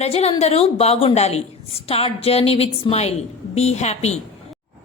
ప్రజలందరూ బాగుండాలి. Start journey with smile. Be happy.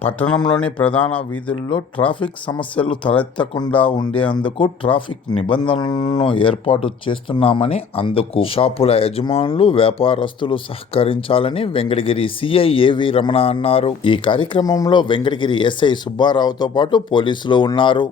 పట్టణంలోని ప్రధాన వీధుల్లో ట్రాఫిక్ సమస్యలు తలెత్తకుండా ఉండేందుకు ట్రాఫిక్ నిబంధనలను ఏర్పాటు చేస్తున్నామని అందుకు షాపుల యజమానులు వ్యాపారస్తులు సహకరించాలని వెంకటగిరి సిఐ ఏవి రమణ అన్నారు. ఈ కార్యక్రమంలో వెంకటగిరి ఎస్ఐ సుబ్బారావుతో పాటు పోలీసులు ఉన్నారు.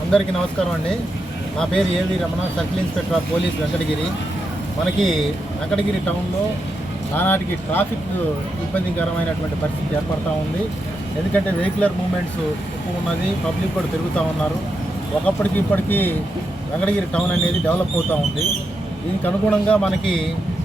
అందరికీ నమస్కారం అండి. నా పేరు A V Ramana circle inspector of police Venkatagiri. మనకి వెంకటగిరి టౌన్లో నానాటికి ట్రాఫిక్ ఇబ్బందికరమైనటువంటి పరిస్థితి ఏర్పడతా ఉంది. ఎందుకంటే వెహికులర్ మూమెంట్స్ ఎక్కువ ఉన్నది పబ్లిక్ కూడా తిరుగుతూ ఉన్నారు. ఒకప్పటికి ఇప్పటికీ వెంకటగిరి టౌన్ అనేది డెవలప్ అవుతూ ఉంది. దీనికి అనుగుణంగా మనకి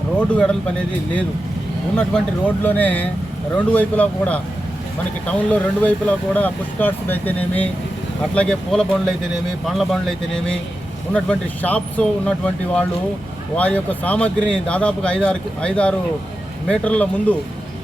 రోడ్డు వెడల్పు అనేది లేదు. ఉన్నటువంటి రోడ్లోనే రెండు వైపులా కూడా మనకి టౌన్లో రెండు వైపులా కూడా ఫుడ్ కార్ట్స్ అయితేనేమి అట్లాగే పూల బండ్లు అయితేనేమి పండ్ల బండ్లు అయితేనేమి ఉన్నటువంటి షాప్స్ ఉన్నటువంటి వాళ్ళు వారి యొక్క సామాగ్రిని దాదాపుగా ఐదారు ఐదారు మీటర్ల ముందు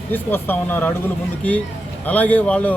తీసుకొస్తా ఉన్నారు అడుగుల ముందుకి. అలాగే వాళ్ళు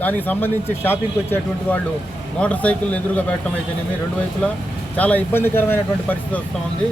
దానికి సంబంధించి షాపింగ్కి వచ్చేటువంటి వాళ్ళు మోటార్ సైకిల్ ఎదురుగా పెట్టడం అయితేనేమి రెండు వైపులా చాలా ఇబ్బందికరమైనటువంటి పరిస్థితి వస్తూ ఉంది.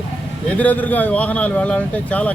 ఎదురెదురుగా వాహనాలు వెళ్ళాలంటే చాలా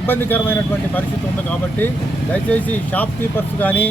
ఇబ్బందికరమైనటువంటి పరిస్థితి ఉంది కాబట్టి దయచేసి షాప్ కీపర్స్ కానీ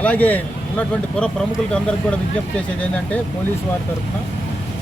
అలాగే ఉన్నటువంటి పుర ప్రముఖులకు అందరికి కూడా విజ్ఞప్తి చేసేది ఏంటంటే పోలీసు వారి తరఫున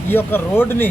ఈ యొక్క రోడ్డుని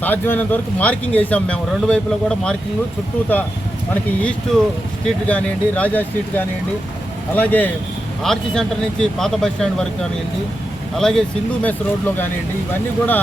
సాధ్యమైనంత వరకు మార్కింగ్ వేసాం మేము. రెండు వైపులా కూడా మార్కింగ్ చుట్టూత మనకి ఈస్ట్ స్ట్రీట్ కానివ్వండి రాజా స్ట్రీట్ కానివ్వండి అలాగే ఆర్చి సెంటర్ నుంచి పాత బస్ స్టాండ్ వరకు కానివ్వండి అలాగే సింధు మెస్ రోడ్లో కానివ్వండి ఇవన్నీ కూడా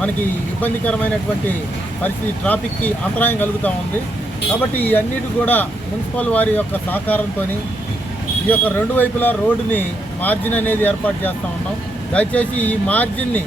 మనకి ఇబ్బందికరమైనటువంటి పరిస్థితి ట్రాఫిక్కి అంతరాయం కలుగుతూ ఉంది. కాబట్టి ఈ అన్నిటి కూడా మున్సిపల్ వారి యొక్క సహకారంతో ఈ యొక్క రెండు వైపులా రోడ్డుని మార్జిన్ అనేది ఏర్పాటు చేస్తూ ఉన్నాం. దయచేసి ఈ మార్జిన్ని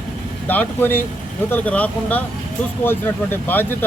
దాటుకొని యువతలకు రాకుండా చూసుకోవాల్సినటువంటి బాధ్యత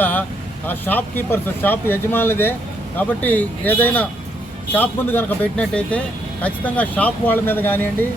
ఆ షాప్ కీపర్స్ షాప్ యజమానులదే. కాబట్టి ఏదైనా షాప్ ముందు కనుక పెట్టినట్టయితే ఖచ్చితంగా షాప్ వాళ్ళ మీద కానివ్వండి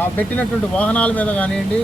ఆ పెట్టినటువంటి వాహనాల మీద కానివ్వండి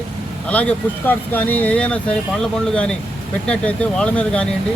అలాగే పుష్ కార్ట్స్ కానీ ఏదైనా సరే పండ్ల బండ్లు కానీ పెట్టినట్టయితే వాళ్ళ మీద కానివ్వండి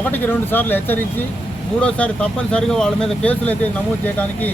ఒకటికి రెండు సార్లు హెచ్చరించి మూడోసారి తప్పనిసరిగా వాళ్ళ మీద కేసులు అయితే నమోదు చేయడానికి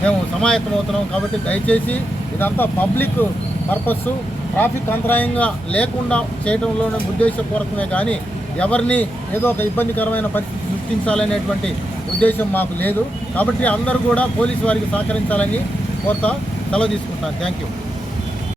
మేము సమాయత్తమవుతున్నాం. కాబట్టి దయచేసి ఇదంతా పబ్లిక్ పర్పస్ ట్రాఫిక్ అంతరాయంగా లేకుండా చేయడంలోనే ఉద్దేశపూర్వకమే కానీ ఎవరిని ఏదో ఒక ఇబ్బందికరమైన పరిస్థితి సృష్టించాలనేటువంటి ఉద్దేశం మాకు లేదు. కాబట్టి అందరూ కూడా పోలీసు వారికి సహకరించాలని కోరుతా సెలవు తీసుకుంటాను. Thank you.